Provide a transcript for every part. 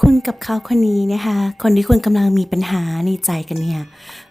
คุณกับเขาคนนี้นะคะ คนที่คุณกำลังมีปัญหาในใจกันเนี่ย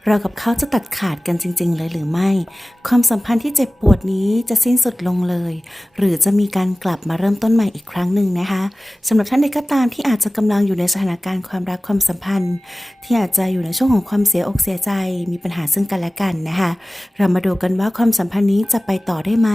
เรากับเขาจะตัดขาดกันจริง ๆ เลยหรือไม่ ความสัมพันธ์ที่เจ็บปวดนี้จะสิ้นสุดลงเลย หรือจะมีการกลับมาเริ่มต้นใหม่อีกครั้งหนึ่งนะคะสำหรับท่านใดก็ตามที่อาจจะกำลังอยู่ในสถานการณ์ความรักความสัมพันธ์ ที่อาจจะอยู่ในช่วงของความเสียอกเสียใจ มีปัญหาซึ่งกันและกันนะคะ เรามาดูกันว่าความสัมพันธ์นี้จะไปต่อได้ไหม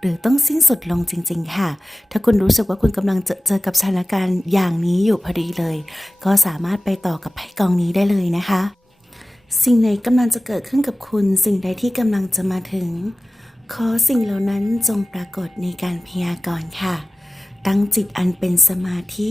หรือต้องสิ้นสุดลงจริง ๆ ค่ะ ถ้าคุณรู้สึกว่าคุณกำลังเจอเจอกับสถานการณ์อย่างนี้อยู่พอดีเลย ก็สามารถไปต่อกับไพ่กองนี้ได้เลยนะคะ สิ่งไหนกำลังจะเกิดขึ้นกับคุณ สิ่งใดที่กำลังจะมาถึง ขอสิ่งเหล่านั้นจงปรากฏในการพยากรณ์ค่ะ ตั้งจิตอันเป็นสมาธิ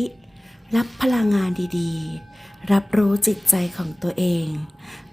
รับพลังงานดีๆ รับรู้จิตใจของตัวเอง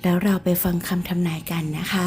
แล้วเราไปฟังคำทำนายกันนะคะ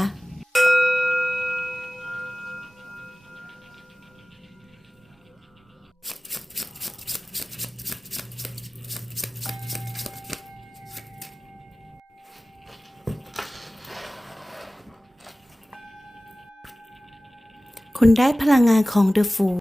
คุณได้พลังงานของ The Fool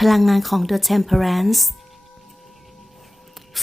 พลังงานของ The Temperance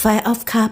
Five of Cup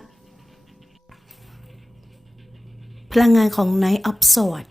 พลังงานของ Knight of Swords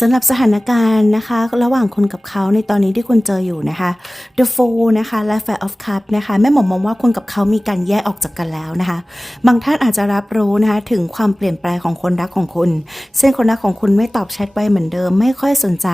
สำหรับสถานการณ์นะคะ ระหว่างคุณกับเขาในตอนนี้ที่คุณเจออยู่นะคะ The Fool นะคะและ Five of Cup นะคะแม่หมอมองว่าคุณกับเขามีการแยกออกจากกันแล้วนะคะ บางท่านอาจจะรับรู้นะคะถึงความเปลี่ยนแปลงของคนรักของคุณเช่นคนรักของคุณไม่ตอบแชทไปเหมือนเดิม ไม่ค่อยสนใจ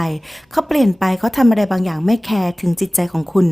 เขาเปลี่ยนไปเขาทำอะไรบางอย่างไม่แคร์ถึงจิตใจของคุณ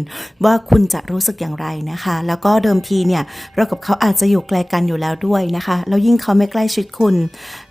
ว่าคุณจะรู้สึกอย่างไรนะคะ แล้วก็เดิมทีเนี่ยเรากับเขาอาจจะอยู่ไกลกันอยู่แล้วด้วยนะคะแล้วยิ่งเขาไม่ใกล้ชิดคุณ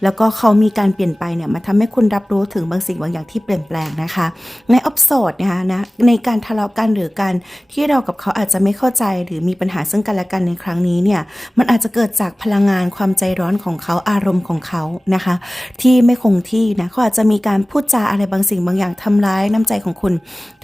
แล้วก็เขามีการเปลี่ยนไปเนี่ยมันทำให้คุณรับรู้ถึงบางสิ่งบางอย่างที่เปลี่ยนแปลงนะคะ ในออฟโซดนะคะนะในการทะเลาะกันหรือการที่เรากับเขาอาจจะไม่เข้าใจหรือมีปัญหาซึ่งกันและกันในครั้งนี้เนี่ยมันอาจจะเกิดจากพลังงานความใจร้อนของเขาอารมณ์ของเขานะคะ ที่ไม่คงที่นะเขาอาจจะมีการพูดจาอะไรบางสิ่งบางอย่างทำร้ายน้ำใจของคุณ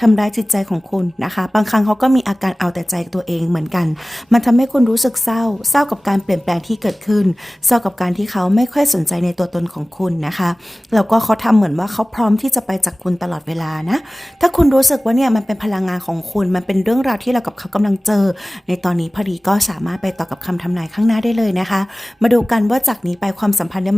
ทำร้ายจิตใจของคุณนะคะ บางครั้งเขาก็มีอาการเอาแต่ใจตัวเองเหมือนกัน มันทำให้คุณรู้สึกเศร้า เศร้ากับการเปลี่ยนแปลงที่เกิดขึ้น เศร้ากับการที่เขาไม่ค่อยสนใจในตัวตนของคุณนะคะแล้วก็เขาทำเหมือนว่าเขาพร้อมที่จะไปจากคุณตลอดเวลานะ ถ้าคุณรู้สึกว่าเนี่ยมันเป็นพลังงานของคุณ มันเป็นเรื่องราวที่เรากับเขากำลังเจอ ในตอนนี้พอดีก็สามารถไปต่อกับคำทำนายข้างหน้าได้เลยนะคะ มาดูกันว่าจากนี้ไปความสัมพันธ์เนี่ย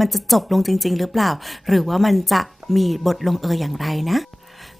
มันจะจบลงจริง ๆ หรือเปล่า หรือว่ามันจะมีบทลงเอยอย่างไรนะ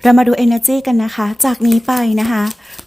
เรามาดู energy กันนะคะ จากนี้ไปนะคะ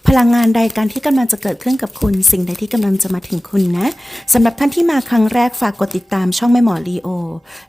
พลังงานใดการที่กำลังจะเกิดขึ้นกับคุณ สิ่งใดที่กำลังจะมาถึงคุณนะสำหรับท่านที่มาครั้งแรกฝากกดติดตามช่องแม่หมอลีโอ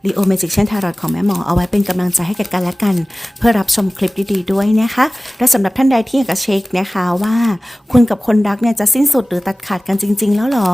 ลีโอเมจิกเช่นทารอดของแม่หมอเอาไว้เป็นกำลังใจให้แก่กันและกัน เพื่อรับชมคลิปดีๆด้วยนะคะ และสำหรับท่านใดที่อยากจะเช็คนะคะว่า คุณกับคนรักเนี่ยจะสิ้นสุดหรือตัดขาดกันจริง ๆ แล้วหรอ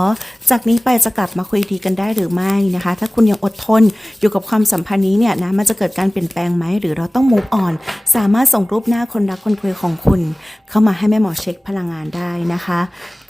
จากนี้ไปจะกลับมาคุยดีกันได้หรือไม่นะคะ ถ้าคุณยังอดทนอยู่กับความสัมพันธ์นี้เนี่ยนะมันจะเกิดการเปลี่ยนแปลงไหมหรือเราต้อง move on สามารถส่งรูปหน้าคนรักคนคุยของคุณ เข้ามาให้แม่หมอเช็คพลังงานได้นะคะ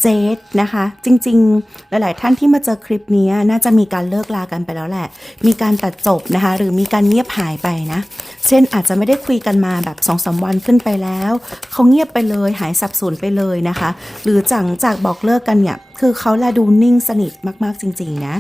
เจดนะคะ จริงๆ หลายๆ ท่านที่มาเจอคลิปนี้น่าจะมีการเลิกลากันไปแล้วแหละ มีการตัดจบนะคะ หรือมีการเงียบหายไปนะ เช่นอาจจะไม่ได้คุยกันมาแบบ2อสวันขึ้นไปแล้ว เขาเงียบไปเลยหายสับสนไปเลยนะคะ หรือจังจากบอกเลิกกันเนี่ยคือเขาแลดูนิ่งสนิทมากๆจริง ๆ นะ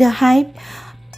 The Hype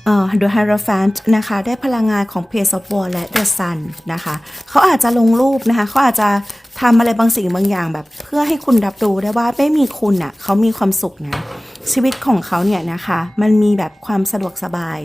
เอ่อ The Hierophant นะคะได้พลังงานของ Page of War และ The Sun นะคะเขาอาจจะลงรูปนะคะเขาอาจจะทำอะไรบางสิ่งบางอย่างแบบ เพื่อให้คุณรับรู้ได้ว่าไม่มีคุณอะเขามีความสุขนะชีวิตของเขาเนี่ยนะคะ มันมีแบบความสะดวกสบาย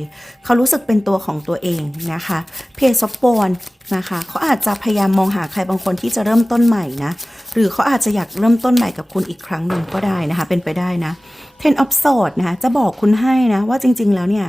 เขารู้สึกเป็นตัวของตัวเองนะคะ เพจซอฟบอนนะคะเขาอาจจะพยายามมองหาใครบางคนที่จะเริ่มต้นใหม่นะ หรือเขาอาจจะอยากเริ่มต้นใหม่กับคุณอีกครั้งหนึ่งก็ได้นะคะ เป็นไปได้นะ Ten of Swords นะคะจะบอกคุณให้นะว่าจริง ๆ แล้วเนี่ย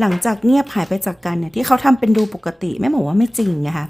หลังจากเงียบหายไปจากกันเนี่ยที่เขาทำเป็นดูปกติแม่บอกว่าไม่จริงนะคะ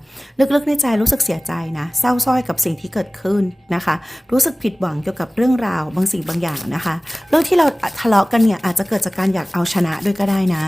ลึกๆในใจรู้สึกเสียใจนะเศร้าส้อยกับสิ่งที่เกิดขึ้นนะคะ รู้สึกผิดหวังเกี่ยวกับเรื่องราวบางสิ่งบางอย่างนะคะ เรื่องที่เราทะเลาะกันเนี่ยอาจจะเกิดจากการอยากเอาชนะด้วยก็ได้นะ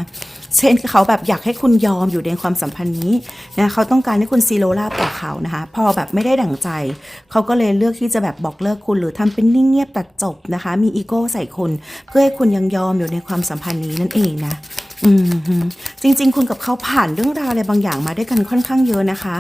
เช่นเขาแบบอยากให้คุณยอมอยู่ในความสัมพันธ์นี้นะเขาต้องการให้คุณซีโรราบต่อเขานะคะ พอแบบไม่ได้ดั่งใจ เขาก็เลยเลือกที่จะแบบบอกเลิกคุณหรือทำเป็นนิ่งเงียบตัดจบนะคะ มีอีโก้ใส่คุณเพื่อให้คุณยังยอมอยู่ในความสัมพันธ์นี้นั่นเองนะ อืมจริง ๆ คุณกับเขาผ่านเรื่องราวอะไรบางอย่างมาด้วยกันค่อนข้างเยอะนะคะ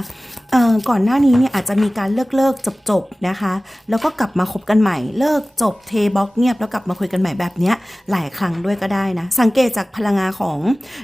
เอ่อก่อนหน้านี้เนี่ยอาจจะมีการเลิกเลิกจบจบนะคะ แล้วก็กลับมาคบกันใหม่ เลิกจบเทบล็อกเงียบแล้วกลับมาคุยกันใหม่แบบเนี้ยหลายครั้งด้วยก็ได้นะ สังเกตจากพลังงานของ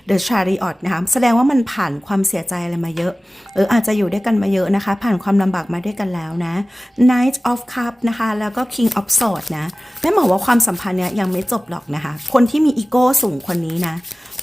The Chariot นะคะแสดงว่ามันผ่านความเสียใจอะไรมาเยอะเอออาจจะอยู่ด้วยกันมาเยอะนะคะ ผ่านความลำบากมาด้วยกันแล้วนะ Knight of Cup นะคะ แล้วก็ King of Swords นะแม่หมอว่าความสัมพันธ์เนี้ยยังไม่จบหรอกนะคะ คนที่มีอีโก้สูงคนนี้นะ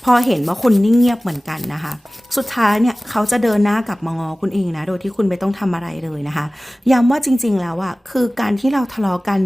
พอเห็นว่าคุณนิ่งเงียบเหมือนกันนะคะ สุดท้ายเนี่ยเขาจะเดินหน้ากลับมางอคุณเองนะ โดยที่คุณไม่ต้องทำอะไรเลยนะคะ ย้ำว่าจริง ๆ แล้วอะคือการที่เราทะเลาะกัน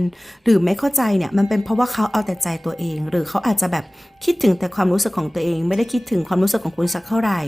หรือไม่เข้าใจเนี่ยมันเป็นเพราะว่าเขาเอาแต่ใจตัวเอง หรือเขาอาจจะแบบคิดถึงแต่ความรู้สึกของตัวเอง ไม่ได้คิดถึงความรู้สึกของคุณสักเท่าไหร่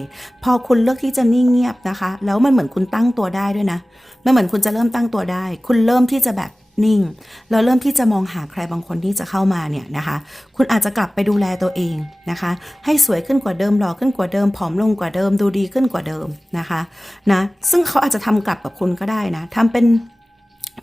พอคุณเลือกที่จะนิ่งเงียบนะคะ แล้วมันเหมือนคุณตั้งตัวได้ด้วยนะมันเหมือนคุณจะเริ่มตั้งตัวได้ คุณเริ่มที่จะแบบ นิ่งแล้วเริ่มที่จะมองหาใครบางคนที่จะเข้ามาเนี่ยนะคะ คุณอาจจะกลับไปดูแลตัวเองนะคะ ให้สวยขึ้นกว่าเดิมหล่อขึ้นกว่าเดิมผอมลงกว่าเดิม ดูดีขึ้นกว่าเดิมนะคะนะซึ่งเขาอาจจะทำกลับกับคุณก็ได้นะทำเป็น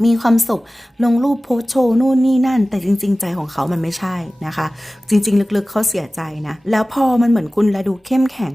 มีความสุขลงรูปโพสโชว์นู่นนี่นั่น แต่จริง ๆ ใจของเขามันไม่ใช่นะคะ จริง ๆ ลึกๆเขาเสียใจนะ แล้วพอมันเหมือนคุณและดูเข้มแข็ง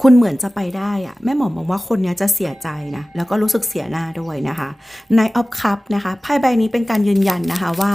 คุณเหมือนจะไปได้อะแม่หมอมองว่าคนนี้จะเสียใจนะแล้วก็รู้สึกเสียหน้าด้วยนะคะในออฟคัพนะคะไพ่ใบนี้เป็นการยืนยันนะคะว่า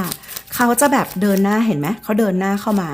เขาจะแบบเดินหน้าเห็นไหมเขาเดินหน้าเข้ามา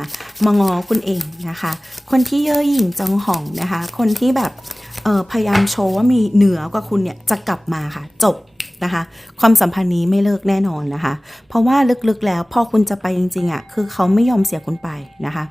มางอคุณเองนะคะ คนที่เย่อหยิ่งจองห่องนะคะ คนที่แบบเออพยายามโชว์ว่ามีเหนือกว่าคุณเนี่ยจะกลับมาค่ะ จบ นะคะ ความสัมพันธ์นี้ไม่เลิกแน่นอนนะคะ เพราะว่าลึกๆแล้วพอคุณจะไปจริงๆอะคือเขาไม่ยอมเสียคุณไปนะคะ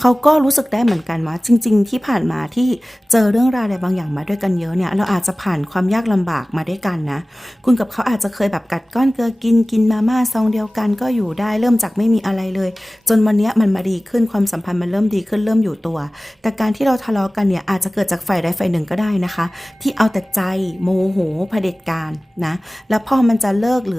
เขาก็รู้สึกได้เหมือนกันว่าจริง ๆ ที่ผ่านมาที่เจอเรื่องราวอะไรบางอย่างมาด้วยกันเยอะเนี่ยเราอาจจะผ่านความยากลำบากมาด้วยกันนะคุณกับเขาอาจจะเคยแบบกัดก้อนเกลือกินกินมาม่าซองเดียวกันก็อยู่ได้เริ่มจากไม่มีอะไรเลย จนวันนี้มันมาดีขึ้นความสัมพันธ์มันเริ่มดีขึ้นเริ่มอยู่ตัว แต่การที่เราทะเลาะกันเนี่ยอาจจะเกิดจากฝ่ายใดฝ่ายหนึ่งก็ได้นะคะ ที่เอาแต่ใจโมโหเผด็จการนะแล้วพอมันจะเลิกหรื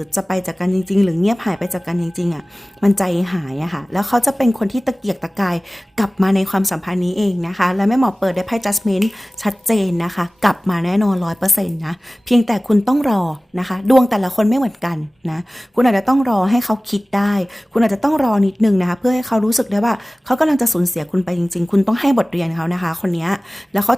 อจะไปจากกันจริง ๆ หรือเงียบหายไปจากกันจริงๆอะมันใจหายอะค่ะ แล้วเขาจะเป็นคนที่ตะเกียกตะกายกลับมาในความสัมพันธ์นี้เองนะคะ และแม่หมอเปิดได้ไพ่ judgment ชัดเจนนะคะ กลับมาแน่นอนร้อยเปอร์เซ็นต์นะ เพียงแต่คุณต้องรอนะคะ ดวงแต่ละคนไม่เหมือนกันนะ คุณอาจจะต้องรอให้เขาคิดได้ คุณอาจจะต้องรอนิดนึงนะคะ เพื่อให้เขารู้สึกได้ว่าเขากำลังจะสูญเสียคุณไปจริง ๆ คุณต้องให้บทเรียนเขานะคะ คนนี้แล้วเขา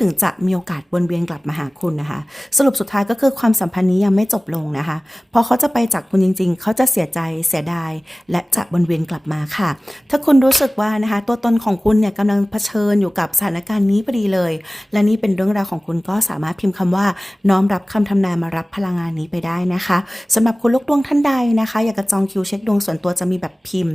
ถึงจะมีโอกาสวนเวียนกลับมาหาคุณนะคะ สรุปสุดท้ายก็คือความสัมพันธ์นี้ยังไม่จบลงนะคะ พอเขาจะไปจากคุณจริง ๆ เขาจะเสียใจเสียดาย และจะวนเวียนกลับมาค่ะ ถ้าคุณรู้สึกว่านะคะตัวตนของคุณเนี่ยกำลังเผชิญอยู่กับสถานการณ์นี้พอดีเลย และนี่เป็นเรื่องราวของคุณก็สามารถพิมพ์คำว่าน้อมรับคำทำนายมารับพลังงานนี้ไปได้นะคะสำหรับคุณลูกดวงท่านใดนะคะ อยากจะจองคิวเช็คดวงส่วนตัวจะมีแบบพิมพ์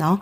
เนาะ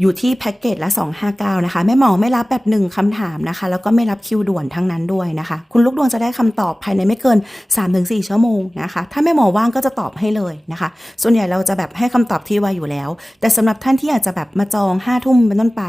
อยู่ที่แพ็กเกจละ 259 นะคะ แม่หมอไม่รับแบบหนึ่งคำถามนะคะ แล้วก็ไม่รับคิวด่วนทั้งนั้นด้วยนะคะ คุณลูกดวงจะได้คำตอบภายในไม่เกิน 3-4 ชั่วโมงนะคะ ถ้าแม่หมอว่างก็จะตอบให้เลยนะคะ ส่วนใหญ่เราจะแบบให้คำตอบที่ไวอยู่แล้ว แต่สำหรับท่านที่อากจะแบบมาจอง5ทุ่มเป็นต้นไป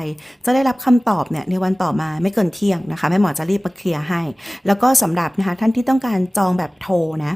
จะได้รับคำตอบเนี่ยในวันต่อมาไม่เกินเที่ยงนะคะแม่หมอจะรีบมาเคลียร์ให้ แล้วก็สำหรับนะคะท่านที่ต้องการจองแบบโทรนะ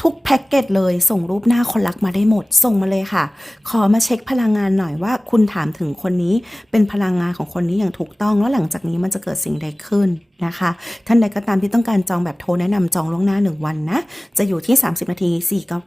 ทุกแพ็กเกจเลยส่งรูปหน้าคนรักมาได้หมด ส่งมาเลยค่ะ ขอมาเช็คพลังงานหน่อยว่า คุณถามถึงคนนี้เป็นพลังงานของคนนี้อย่างถูกต้อง แล้วหลังจากนี้มันจะเกิดสิ่งใดขึ้น นะคะ ท่านใดก็ตามที่ต้องการจองแบบโทรแนะนำจองล่วงหน้า 1 วันนะ จะอยู่ที่ 30 นาที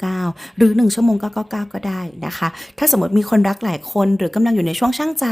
499 หรือ 1 ชั่วโมง 999 ก็ได้นะคะ ถ้าสมมติมีคนรักหลายคนหรือกำลังอยู่ในช่วงช่างใจ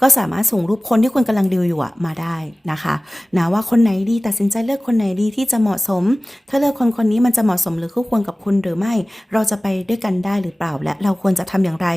ก็สามารถส่งรูปคนที่คุณกำลังดิวอยู่มาได้นะคะนะว่าคนไหนดีตัดสินใจเลือกคนไหนดีที่จะเหมาะสม ถ้าเลือกคนคนนี้มันจะเหมาะสมหรือคู่ควรกับคุณหรือไม่ เราจะไปด้วยกันได้หรือเปล่า และเราควรจะทำอย่างไร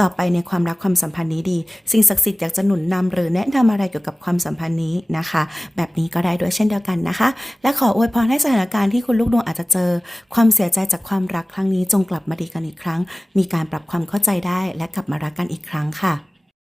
ต่อไปในความรักความสัมพันธ์นี้ดี สิ่งศักดิ์สิทธิ์อยากจะหนุนนำหรือแนะนำอะไรเกี่ยวกับความสัมพันธ์นี้นะคะ แบบนี้ก็ได้ด้วยเช่นเดียวกันนะคะ และขออวยพรให้สถานการณ์ที่คุณลูกดวงอาจจะเจอ ความเสียใจจากความรักครั้งนี้จงกลับมาดีกันอีกครั้ง มีการปรับความเข้าใจได้และกลับมารักกันอีกครั้งค่ะ